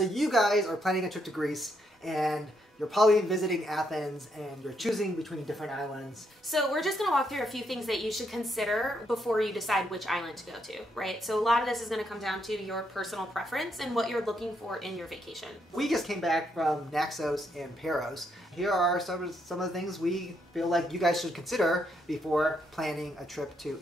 So you guys are planning a trip to Greece and you're probably visiting Athens and you're choosing between different islands. So we're just going to walk through a few things that you should consider before you decide which island to go to, right? So a lot of this is going to come down to your personal preference and what you're looking for in your vacation. We just came back from Naxos and Paros. Here are some of, some of the things we feel like you guys should consider before planning a trip to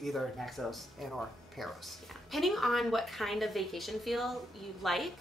either Naxos and or Paros. Yeah. Depending on what kind of vacation feel you like,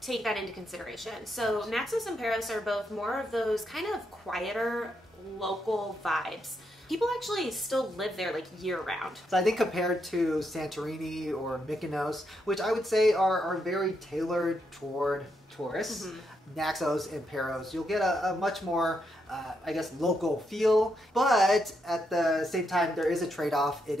take that into consideration. So Naxos and Paros are both more of those kind of quieter local vibes. People actually still live there like year round. So I think compared to Santorini or Mykonos, which I would say are, are very tailored toward tourists, mm-hmm. Naxos and Paros, you'll get a, a much more, uh, I guess, local feel. But at the same time, there is a trade off. It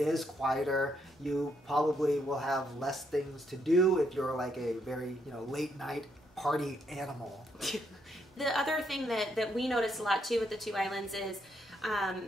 is quieter. You probably will have less things to do if you're like a very, you know, late night party animal. the other thing that, that we noticed a lot too with the two islands is um,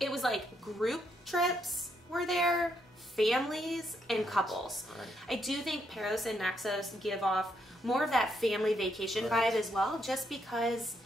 it was like group trips were there, families, and couples. Right. I do think Paros and Naxos give off more of that family vacation right. vibe as well, just because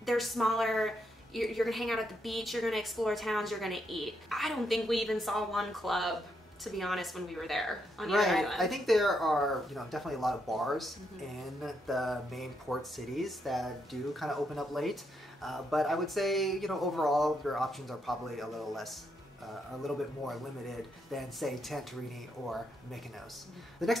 they're smaller. You're, you're gonna hang out at the beach, you're gonna explore towns, you're gonna eat. I don't think we even saw one club to be honest, when we were there on right. Island. I think there are, you know, definitely a lot of bars mm-hmm. in the main port cities that do kind of open up late. Uh, but I would say, you know, overall, your options are probably a little less uh, a little bit more limited than say Santorini or Mykonos. The next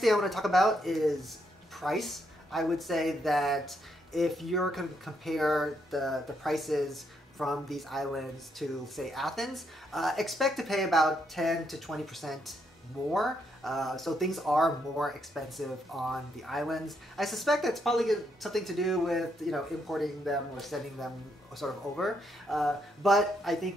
thing I want to talk about is price. I would say that if you're going to compare the, the prices from these islands to say Athens, uh, expect to pay about 10 to 20 percent more. Uh, so things are more expensive on the islands. I suspect that's probably something to do with you know importing them or sending them sort of over. Uh, but I think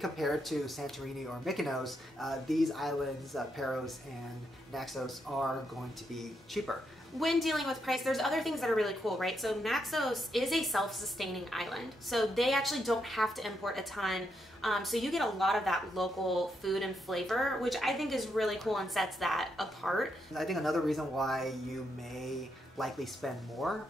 compared to Santorini or Mykonos, uh, these islands, uh, Paros and Naxos, are going to be cheaper when dealing with price, there's other things that are really cool, right? So Naxos is a self-sustaining island. So they actually don't have to import a ton. Um, so you get a lot of that local food and flavor, which I think is really cool and sets that apart. I think another reason why you may likely spend more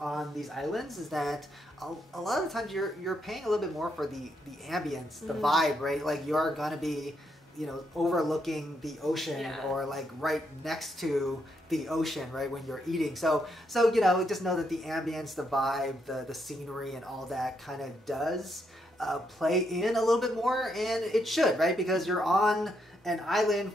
on these islands is that a, a lot of the times you're you're paying a little bit more for the the ambience, the mm-hmm. vibe, right? Like you're gonna be you know overlooking the ocean yeah. or like right next to the ocean right when you're eating. So so you know just know that the ambience the vibe the the scenery and all that kind of does uh, play in a little bit more and it should right? Because you're on an island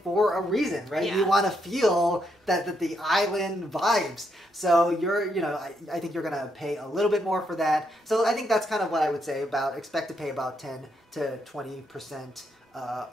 for a reason right? Yeah. you want to feel that, that the island vibes. So you're you know I, I think you're gonna pay a little bit more for that. So i think that's kind of what i would say about expect to pay about 10 to 20 percent uh,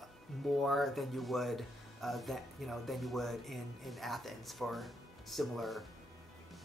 more than you would uh, that you know than you would in in Athens for similar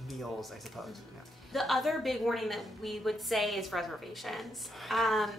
meals, I suppose. Mm-hmm. Yeah. The other big warning that we would say is reservations. Um,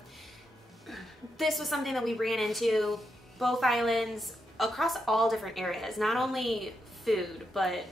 this was something that we ran into both islands across all different areas, not only food, but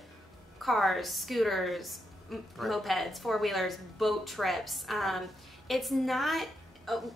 cars, scooters, right. mopeds, four wheelers, boat trips. Um, it's not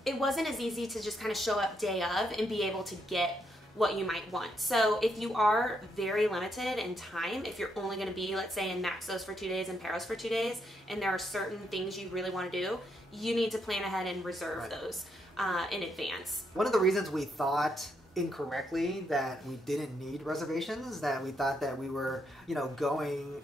it wasn't as easy to just kind of show up day of and be able to get what you might want. So if you are very limited in time, if you're only going to be, let's say, in Naxos for two days and Paros for two days, and there are certain things you really want to do, you need to plan ahead and reserve right. those uh, in advance. One of the reasons we thought incorrectly that we didn't need reservations, that we thought that we were, you know, going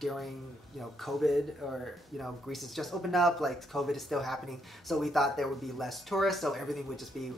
during you know COVID or you know Greece has just opened up, like COVID is still happening, so we thought there would be less tourists, so everything would just be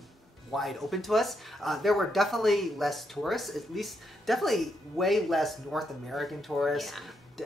wide open to us. Uh, there were definitely less tourists, at least definitely way less North American tourists.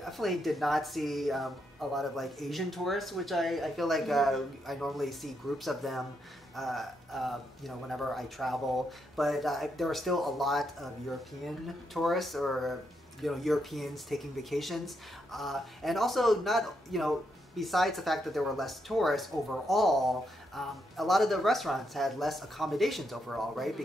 Definitely did not see um, a lot of like Asian tourists, which I, I feel like uh, mm-hmm. I normally see groups of them. Uh, uh, you know, whenever I travel, but uh, there were still a lot of European tourists or you know Europeans taking vacations, uh, and also not you know besides the fact that there were less tourists overall, um, a lot of the restaurants had less accommodations overall, right? Mm-hmm.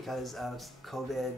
Because of COVID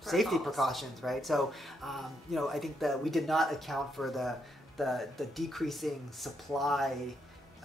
safety precautions, right? So, um, you know, I think that we did not account for the the, the decreasing supply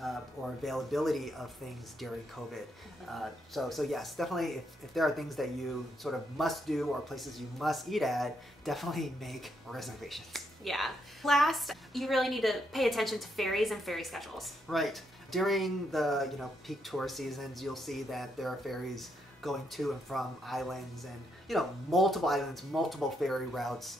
uh, or availability of things during COVID. Mm-hmm. Uh, so, so yes, definitely, if, if there are things that you sort of must do or places you must eat at, definitely make reservations. Yeah. Last, you really need to pay attention to ferries and ferry schedules. Right. During the you know peak tour seasons, you'll see that there are ferries going to and from islands, and you know multiple islands, multiple ferry routes,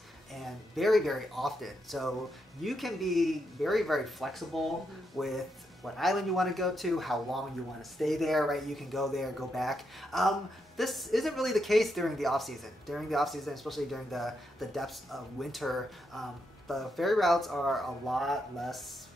and very very often. So you can be very very flexible mm-hmm. with what island you want to go to, how long you want to stay there. Right, you can go there, go back. Um, this isn't really the case during the off season. During the off season, especially during the the depths of winter, um, the ferry routes are a lot less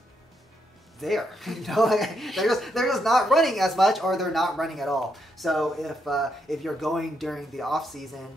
there. you know, they're just they're just not running as much, or they're not running at all. So if uh, if you're going during the off season,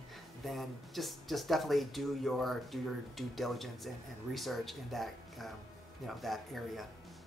then just just definitely do your do your due diligence and, and research in that um, you know that area.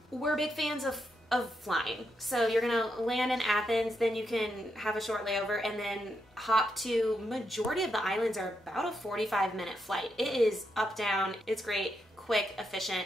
We're big fans of of flying. So you're gonna land in Athens, then you can have a short layover, and then hop to majority of the islands are about a 45 minute flight. It is up down. It's great, quick, efficient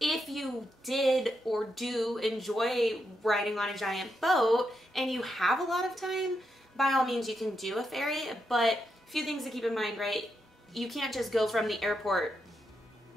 if you did or do enjoy riding on a giant boat and you have a lot of time, by all means you can do a ferry, but a few things to keep in mind, right? You can't just go from the airport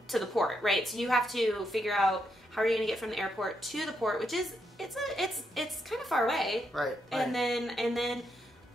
to the port, right? So you have to figure out how are you going to get from the airport to the port, which is it's a it's it's kind of far away. Right. right. And then and then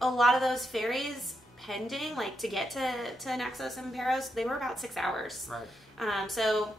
a lot of those ferries pending like to get to to Naxos and Paros, they were about 6 hours. Right. Um so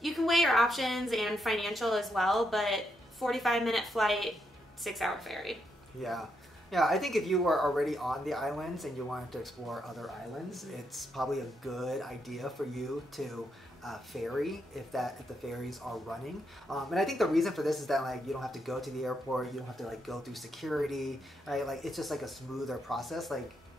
you can weigh your options and financial as well, but 45 minute flight, six hour ferry. Yeah. Yeah, I think if you were already on the islands and you wanted to explore other islands, it's probably a good idea for you to uh, ferry if that if the ferries are running. Um, and I think the reason for this is that like you don't have to go to the airport, you don't have to like go through security, right? Like it's just like a smoother process. Like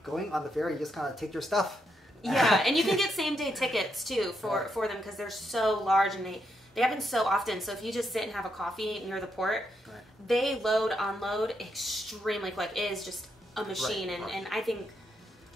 going on the ferry, you just kind of take your stuff yeah, and you can get same day tickets too for for them because they're so large and they they happen so often. So if you just sit and have a coffee near the port, right. they load unload extremely quick. It is just a machine, right. and and I think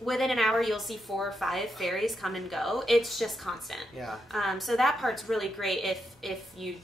within an hour you'll see four or five ferries come and go. It's just constant. Yeah. Um, so that part's really great. If if you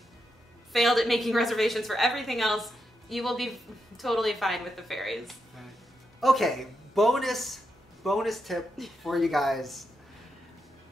failed at making reservations for everything else, you will be totally fine with the ferries. Right. Okay, bonus bonus tip for you guys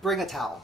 bring a towel.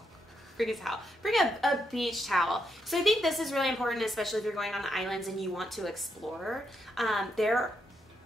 Bring a towel. Bring a, a beach towel. So I think this is really important, especially if you're going on the islands and you want to explore. Um, there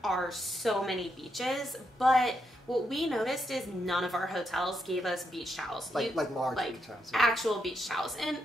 are so many beaches, but what we noticed is none of our hotels gave us beach towels. Like, you, like large like beach towels. Yeah. Actual beach towels. And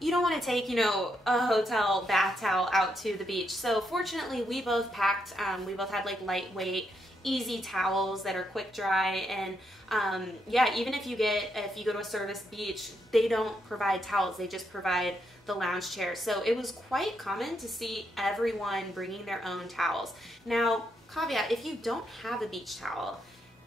you don't want to take, you know, a hotel bath towel out to the beach. So fortunately, we both packed, um, we both had like lightweight easy towels that are quick dry and um, yeah even if you get if you go to a service beach they don't provide towels they just provide the lounge chairs so it was quite common to see everyone bringing their own towels. Now caveat if you don't have a beach towel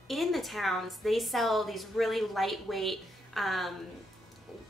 in the towns they sell these really lightweight um,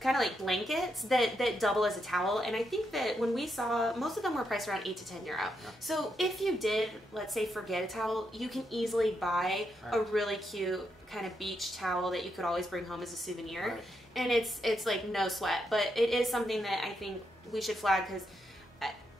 kind of like blankets that that double as a towel and i think that when we saw most of them were priced around 8 to 10 euro yeah. so if you did let's say forget a towel you can easily buy right. a really cute kind of beach towel that you could always bring home as a souvenir right. and it's it's like no sweat but it is something that i think we should flag because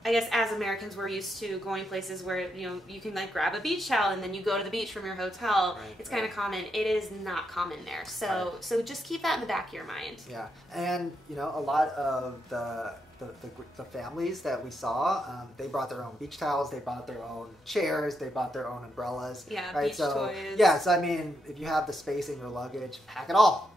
I guess as Americans, we're used to going places where you know you can like grab a beach towel and then you go to the beach from your hotel. Right, it's right. kind of common. It is not common there, so right. so just keep that in the back of your mind. Yeah, and you know a lot of the the, the, the families that we saw, um, they brought their own beach towels, they brought their own chairs, they brought their own umbrellas. Yeah, right. Beach so toys. yeah, so I mean, if you have the space in your luggage, pack it all.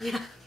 Yeah.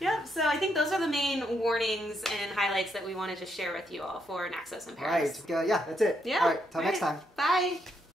yep. So I think those are the main warnings and highlights that we wanted to share with you all for Naxos and Paros. All right. Uh, yeah, that's it. Yeah. All right. Till next time. Bye.